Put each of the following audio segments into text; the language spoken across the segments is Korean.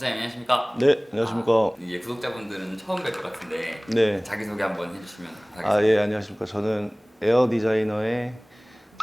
부장님 안녕하십니까? 네, 안녕하십니까. 아, 이게 구독자분들은 처음 뵐 것 같은데 네. 자기소개 한번 해주시면 감사하겠습니다. 아, 예, 안녕하십니까. 저는 에어 디자이너의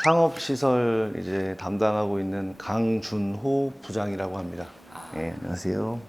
상업 시설 이제 담당하고 있는 강준호 부장이라고 합니다. 아. 예, 안녕하세요.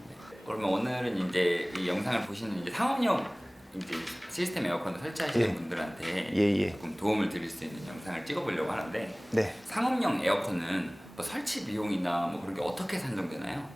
그러면 오늘은 이제 이 영상을 보시는 이제 상업용 이제 시스템 에어컨을 설치하시는 예. 분들한테 예, 예. 조금 도움을 드릴 수 있는 영상을 찍어보려고 하는데 네. 상업용 에어컨은 뭐 설치 비용이나 뭐 그런 게 어떻게 산정되나요?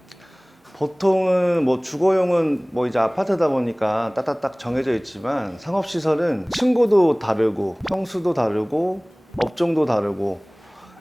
보통은 뭐 주거용은 뭐 이제 아파트다 보니까 따따딱 정해져 있지만 상업 시설은 층고도 다르고 평수도 다르고 업종도 다르고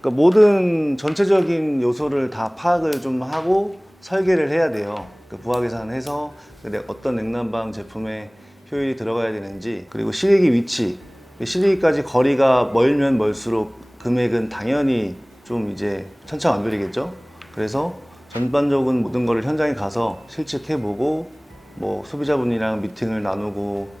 그러니까 모든 전체적인 요소를 다 파악을 좀 하고 설계를 해야 돼요. 그 부하 계산해서 근데 어떤 냉난방 제품에 효율이 들어가야 되는지 그리고 실외기 위치 실외기까지 거리가 멀면 멀수록 금액은 당연히 좀 이제 천차만별이겠죠. 그래서 전반적인 모든 거를 현장에 가서 실측해보고 뭐 소비자분이랑 미팅을 나누고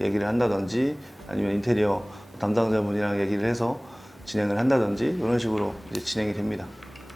얘기를 한다든지 아니면 인테리어 담당자분이랑 얘기를 해서 진행을 한다든지 이런 식으로 이제 진행이 됩니다.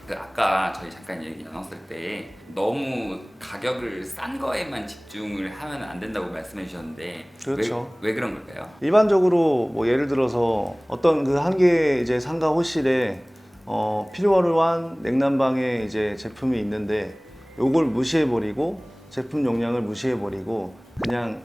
그 아까 저희 잠깐 얘기 나눴을 때 너무 가격을 싼 거에만 집중을 하면 안 된다고 말씀해 주셨는데 그렇죠. 왜, 왜 그런 걸까요? 일반적으로 뭐 예를 들어서 어떤 그 한개 이제 상가 호실에 어, 필요로 한 냉난방의 이제 제품이 있는데 요걸 무시해 버리고 제품 용량을 무시해 버리고 그냥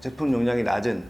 제품 용량이 낮은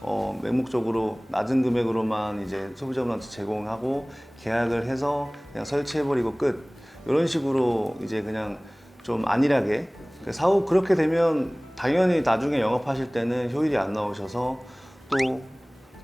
어, 맹목적으로 낮은 금액으로만 이제 소비자분한테 제공하고 계약을 해서 그냥 설치해 버리고 끝. 이런 식으로 이제 그냥 좀 안일하게. 그 사후 그렇게 되면 당연히 나중에 영업하실 때는 효율이 안 나오셔서 또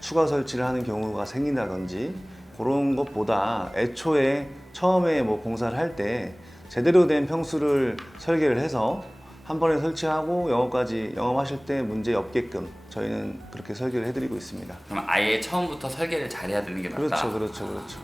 추가 설치를 하는 경우가 생긴다든지 그런 것보다 애초에 처음에 뭐 공사를 할 때 제대로 된 평수를 설계를 해서 한 번에 설치하고 영업까지 영업하실 때 문제 없게끔 저희는 그렇게 설계를 해드리고 있습니다. 그럼 아예 처음부터 설계를 잘해야 되는 게 낫다. 그렇죠, 그렇죠, 그렇죠.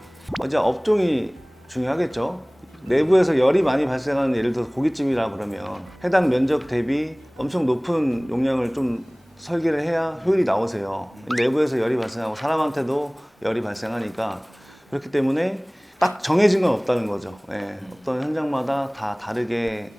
이제 업종이 중요하겠죠. 내부에서 열이 많이 발생하는 예를 들어서 고깃집이라 그러면 해당 면적 대비 엄청 높은 용량을 좀 설계를 해야 효율이 나오세요. 내부에서 열이 발생하고 사람한테도 열이 발생하니까 그렇기 때문에 딱 정해진 건 없다는 거죠. 예, 어떤 현장마다 다 다르게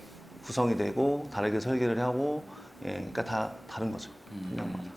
구성이 되고 다르게 설계를 하고 예, 그러니까 다 다른 거죠. 현장마다. 음,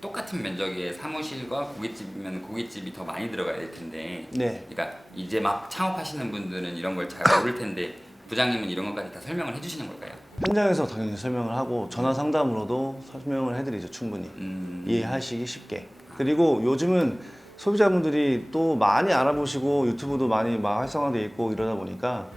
똑같은 면적의 사무실과 고깃집이면 고깃집이 더 많이 들어가야 될 텐데 네. 그러니까 이제 막 창업하시는 분들은 이런 걸 잘 모를 텐데 부장님은 이런 것까지 다 설명을 해주시는 걸까요? 현장에서 당연히 설명을 하고 전화 상담으로도 설명을 해드리죠 충분히 음, 이해하시기 쉽게 그리고 요즘은 소비자분들이 또 많이 알아보시고 유튜브도 많이 막 활성화돼 있고 이러다 보니까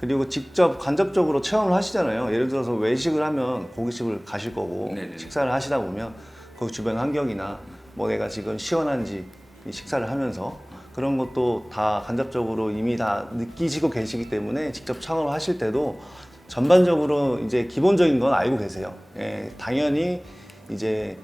그리고 직접 간접적으로 체험을 하시잖아요 예를 들어서 외식을 하면 고깃집을 가실 거고 네네네. 식사를 하시다 보면 거기 주변 환경이나 뭐 내가 지금 시원한지 이 식사를 하면서 그런 것도 다 간접적으로 이미 다 느끼시고 계시기 때문에 직접 창업을 하실 때도 전반적으로 이제 기본적인 건 알고 계세요. 예, 당연히 이제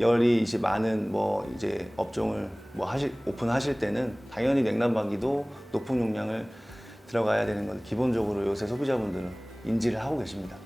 열이 이제 많은 뭐 이제 업종을 뭐 하실 오픈하실 때는 당연히 냉난방기도 높은 용량을 들어가야 되는 건 기본적으로 요새 소비자분들은 인지를 하고 계십니다.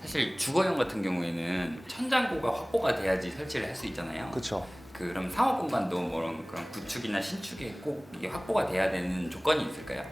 사실 주거용 같은 경우에는 천장고가 확보가 돼야지 설치를 할 수 있잖아요. 그렇죠. 그럼 상업 공간도 뭐 그런 구축이나 신축에 꼭 이게 확보가 돼야 되는 조건이 있을까요?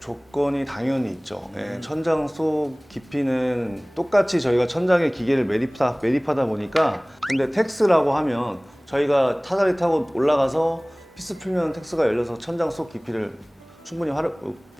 조건이 당연히 있죠. 예, 천장 속 깊이는 똑같이 저희가 천장에 기계를 매립하, 매립하다 보니까 근데 텍스라고 하면 저희가 타다리 타고 올라가서 피스 풀면 텍스가 열려서 천장 속 깊이를 충분히 화,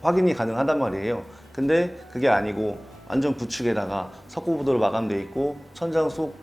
확인이 가능하단 말이에요. 근데 그게 아니고 완전 구축에다가 석고보도로 마감돼 있고 천장 속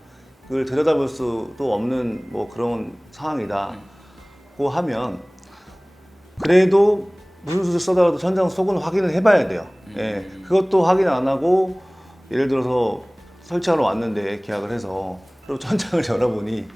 을 들여다볼 수도 없는 뭐 그런 상황이다고 하면 그래도 무슨 수를 써더라도 천장 속은 확인을 해봐야 돼요. 예, 그것도 확인 안 하고 예를 들어서 설치하러 왔는데 계약을 해서 그리고 천장을 열어보니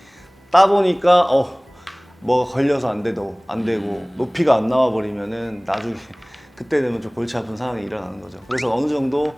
따 보니까 어 뭐가 걸려서 안 돼도 안 되고 높이가 안 나와 버리면은 나중에 그때 되면 좀 골치 아픈 상황이 일어나는 거죠. 그래서 어느 정도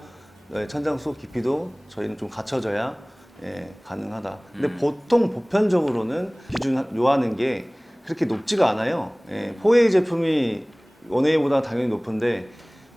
예, 천장 속 깊이도 저희는 좀 갖춰져야 예, 가능하다. 근데 보통 보편적으로는 기준 요하는 게 그렇게 높지가 않아요. 예, 4A 제품이 1A보다 당연히 높은데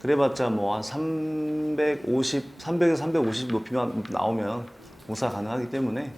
그래봤자 뭐 한 350, 300에서 350 높이만 나오면 공사 가능하기 때문에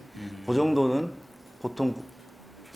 그 정도는 보통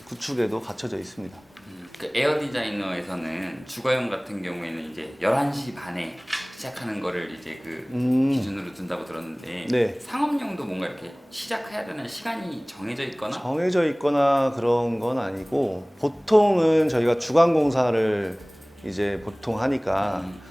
구축에도 갖춰져 있습니다. 음, 그 에어 디자이너에서는 주거용 같은 경우에는 이제 11시 반에 시작하는 거를 이제 그 음. 기준으로 둔다고 들었는데 네. 상업용도 뭔가 이렇게 시작해야 되는 시간이 정해져 있거나 정해져 있거나 그런 건 아니고 보통은 저희가 주간 공사를 이제 보통 하니까 음,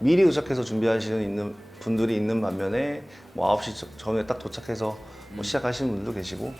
미리 도착해서 준비하시는 있는 분들이 있는 반면에 뭐 9시 저- 전에 딱 도착해서 뭐 시작하시는 분들도 계시고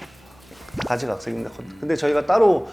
가지각색입니다. 근데 저희가 따로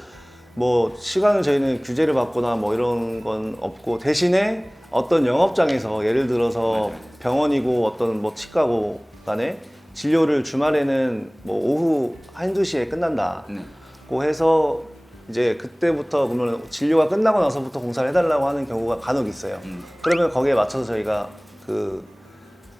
뭐 시간을 저희는 규제를 받거나 뭐 이런 건 없고 대신에 어떤 영업장에서 예를 들어서 맞아요. 병원이고 어떤 뭐 치과고 간에 진료를 주말에는 뭐 오후 한두 시에 끝난다. 네. 고 해서 이제 그때부터 그러면 진료가 끝나고 나서부터 공사를 해달라고 하는 경우가 간혹 있어요. 음. 그러면 거기에 맞춰서 저희가 그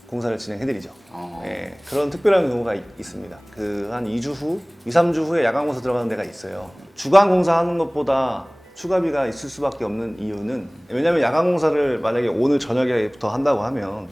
공사를 진행해드리죠. 어. 예, 그런 특별한 경우가 있, 습니다 그 한 2주 후, 2, 3주 후에 야간 공사 들어가는 데가 있어요. 주간 공사하는 것보다 추가비가 있을 수밖에 없는 이유는 왜냐하면 야간 공사를 만약에 오늘 저녁에부터 한다고 하면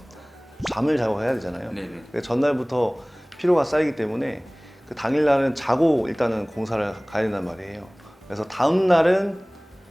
잠을 자고 해야 되잖아요. 네네. 전날부터 피로가 쌓이기 때문에 그 당일날은 자고 일단은 공사를 가야 된단 말이에요. 그래서 다음 날은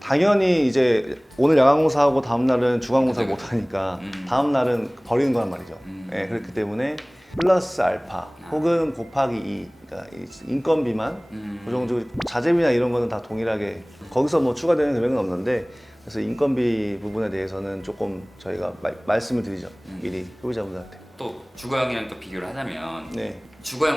당연히 이제 오늘 야간 공사하고 다음 날은 주간 공사를 그쵸, 못 하니까 음. 다음 날은 버리는 거란 말이죠. 음. 예, 그렇기 때문에 플러스 알파 혹은 곱하기 2 그러니까 이 인건비만 음. 고정적으로 자재비나 이런 거는 다 동일하게 거기서 뭐 추가되는 금액은 없는데 그래서 인건비 부분에 대해서는 조금 저희가 말, 말씀을 드리죠 음. 미리 소비자분들한테 또 주거형이랑 또 비교를 하자면 네 주거형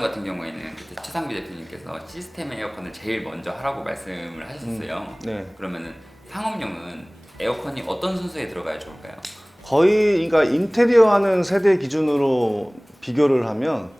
같은 경우에는 그때 최상비 대표님께서 시스템 에어컨을 제일 먼저 하라고 말씀을 하셨어요. 네. 그러면은 상업용은 에어컨이 어떤 순서에 들어가야 좋을까요? 거의 그러니까 인테리어 하는 세대 기준으로 비교를 하면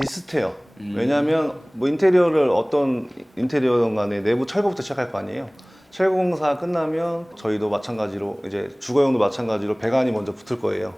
비슷해요. 음. 왜냐하면 뭐 인테리어를 어떤 인테리어든 간에 내부 철거부터 시작할 거 아니에요. 철거 공사 끝나면 저희도 마찬가지로 이제 주거용도 마찬가지로 배관이 먼저 붙을 거예요.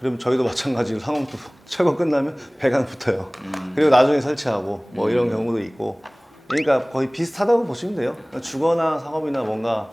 그럼 저희도 마찬가지로 상업도 철거 끝나면 배관 붙어요. 음. 그리고 나중에 설치하고 뭐 이런 음. 경우도 있고 그러니까 거의 비슷하다고 보시면 돼요 주거나 상업이나 뭔가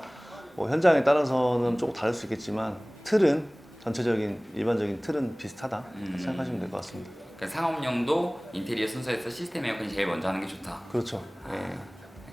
뭐 현장에 따라서는 조금 다를 수 있겠지만 틀은 전체적인 일반적인 틀은 비슷하다 음. 생각하시면 될 것 같습니다 그러니까 상업용도 인테리어 순서에서 시스템 에어컨이 제일 먼저 하는 게 좋다. 그렇죠 예.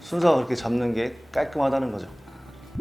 순서가 그렇게 잡는 게 깔끔하다는 거죠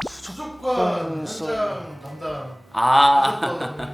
수족관 현장 담당 아,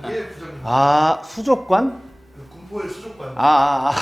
부장님 아 수족관? 그 군포의 수족관 아, 아,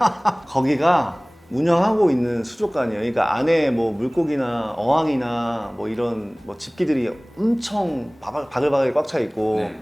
아. 거기가 운영하고 있는 수족관이에요. 그러니까 안에 뭐 물고기나 어항이나 뭐 이런 뭐 집기들이 엄청 바글- 바글바글 꽉 차 있고 네.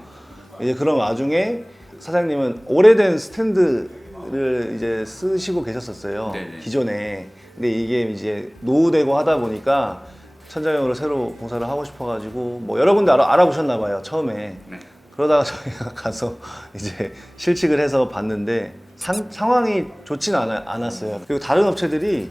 이제 그런 와중에 사장님은 오래된 스탠드를 이제 쓰시고 계셨었어요. 네네. 기존에. 근데 이게 이제 노후되고 하다 보니까 천장형으로 새로 공사를 하고 싶어가지고 뭐 여러 군데 알아, 알아보셨나 봐요 처음에. 네. 그러다가 저희가 가서 이제 실측을 해서 봤는데 상, 상황이 좋진 않아, 않았 어요. 그리고 다른 업체들이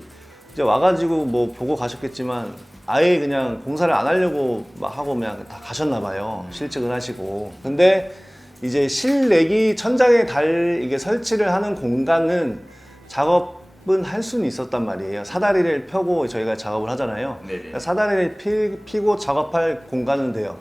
이제 와가지고 뭐 보고 가셨겠지만 아예 그냥 공사를 안 하려고 막 하고 그냥 다 가셨나 봐요. 실측을 하시고. 근데 이제 실내기 천장에 달 이게 설치를 하는 공간은 작업은 할 수는 있었단 말이에요. 사다리를 펴고 저희가 작업을 하잖아요. 네네. 사다리를 피, 피고 작업할 공간은 돼요.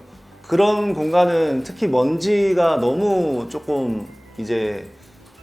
그런 공간은 특히 먼지가 너무 조금 이제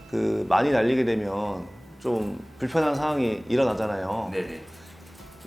그 많이 날리게 되면 좀 불편한 상황이 일어나잖아요. 네네.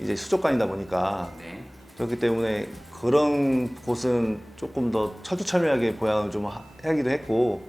이제 수족관이다 보니까 네. 그렇기 때문에 그런 곳은 조금 더 철두철미하게 보양을 좀 하- 하기도 했고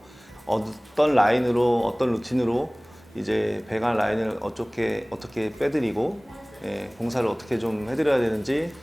어떤 라인으로 어떤 루틴으로 이제 배관 라인을 어떻게 어떻게 빼드리고 예, 공사를 어떻게 좀 해드려야 되는지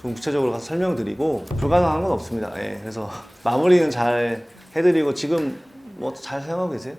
좀 구체적으로 가서 설명드리고 불가능한 건 없습니다. 예, 그래서 마무리는 잘 해드리고 지금 뭐잘 사용하고 계세요?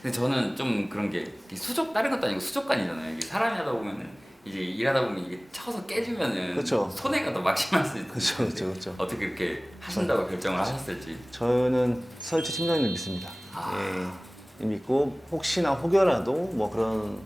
근데 저는 좀 그런 게 수족 다른 것도 아니고 수족관이잖아요. 사람이 하다 보면은 이제 일하다 보면 이게 쳐서 깨지면은 그쵸. 손해가 더 막심할 수 있어요. 그렇죠, 그렇죠, 그렇죠. 어떻게 그렇게 하신다고 결정을 하셨을지. 저는 설치 팀장님을 믿습니다. 아. 예, 믿고 혹시나 혹여라도 뭐 그런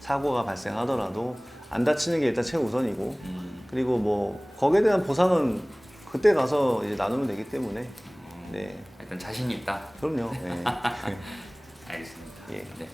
사고가 발생하더라도 안 다치는 게 일단 최우선이고 음. 그리고 뭐 거기에 대한 보상은 그때 가서 이제 나누면 되기 때문에 음, 네 일단 자신 있다. 그럼요. 예. 알겠습니다. 예. 네.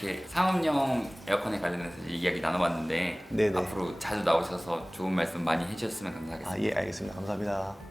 이렇게 상업용 에어컨에 관련해서 이야기 나눠봤는데 네네. 앞으로 자주 나오셔서 좋은 말씀 많이 해주셨으면 감사하겠습니다. 아 예 알겠습니다. 감사합니다.